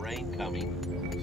rain coming.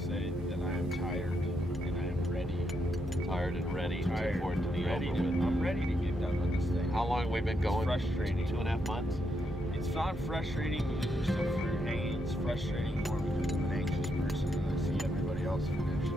Say that I am tired and I am ready. Tired and ready Tired, for it to be ready over to, with. I'm ready to get done with this thing. How long have we been going? frustrating. Two and a half months? It's not frustrating because still fruit hanging. It's frustrating more because I'm an anxious person and I see everybody else finish.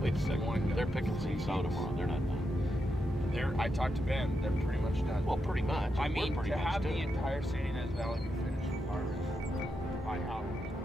Wait a second. They're picking seed sow tomorrow. They're not done. They're, I talked to Ben. They're pretty much done. Well, pretty much. I mean, to have the entire Santa Ynez Valley be finished with harvest,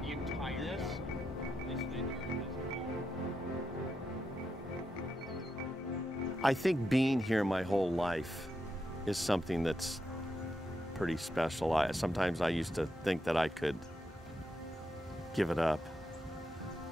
The entire This- I think being here my whole life is something that's pretty special. I, sometimes I used to think that I could give it up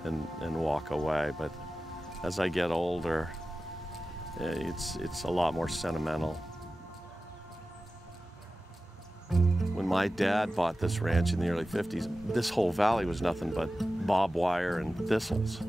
and, and walk away, but as I get older, eh, it's, it's a lot more sentimental. My dad bought this ranch in the early 50s, this whole valley was nothing but barbed wire and thistles.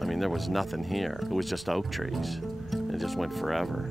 I mean, there was nothing here. It was just oak trees. It just went forever.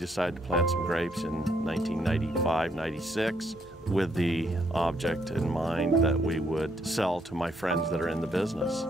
Decided to plant some grapes in 1995, 96 with the object in mind that we would sell to my friends that are in the business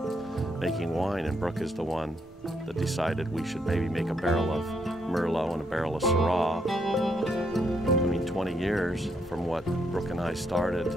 making wine. And Brooke is the one that decided we should maybe make a barrel of Merlot and a barrel of Syrah. I mean, 20 years from what Brooke and I started,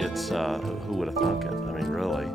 it's, uh, who would have thunk it? I mean, really.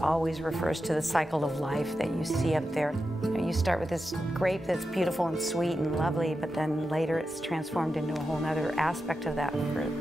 Always refers to the cycle of life that you see up there. You, you start with this grape that's beautiful and sweet and lovely, but then later it's transformed into a whole other aspect of that fruit.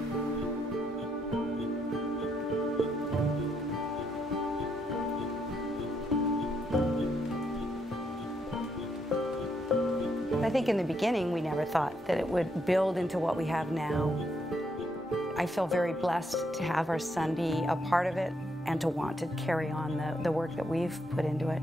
I think in the beginning we never thought that it would build into what we have now. I feel very blessed to have our son be a part of it and to want to carry on the, the work that we've put into it.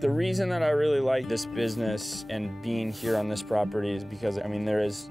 The reason that I really like this business and being here on this property is because, I mean, there is,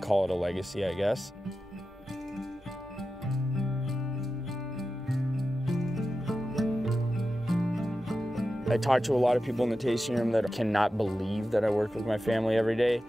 call it a legacy, I guess. I talk to a lot of people in the tasting room that cannot believe that I work with my family every day.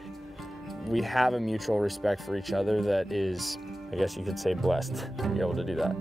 We have a mutual respect for each other that is, I guess you could say, blessed to be able to do that.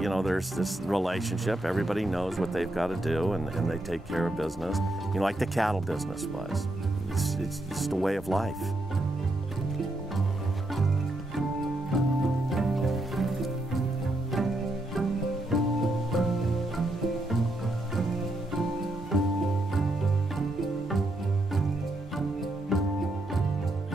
You know, there's this relationship. Everybody knows what they've got to do, and, and they take care of business. You know, like the cattle business was. It's, it's just a way of life.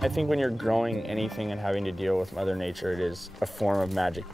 I think when you're growing anything and having to deal with Mother Nature, it is a form of magic.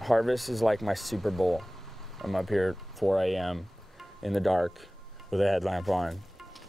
Harvest is like my Super Bowl. I'm up here at 4 a.m. in the dark with a headlamp on,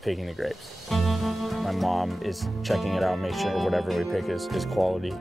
picking the grapes. My mom is checking it out, make sure whatever we pick is, is quality.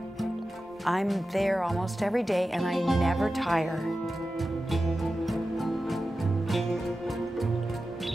I'm there almost every day and I never tire.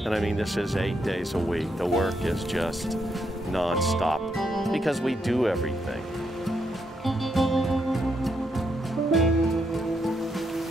And I mean, this is eight days a week. The work is just nonstop because we do everything.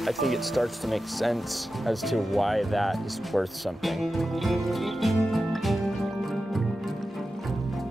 I think it starts to make sense as to why that is worth something.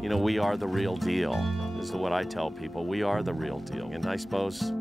You know, we are the real deal, is what I tell people. We are the real deal. And I suppose,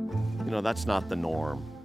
you know, that's not the norm.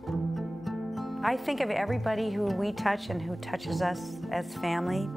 I think of everybody who we touch and who touches us as family.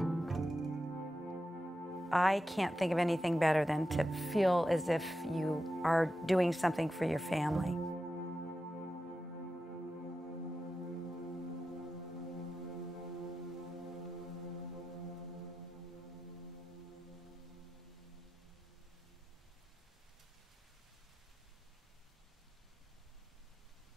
I can't think of anything better than to feel as if you are doing something for your family.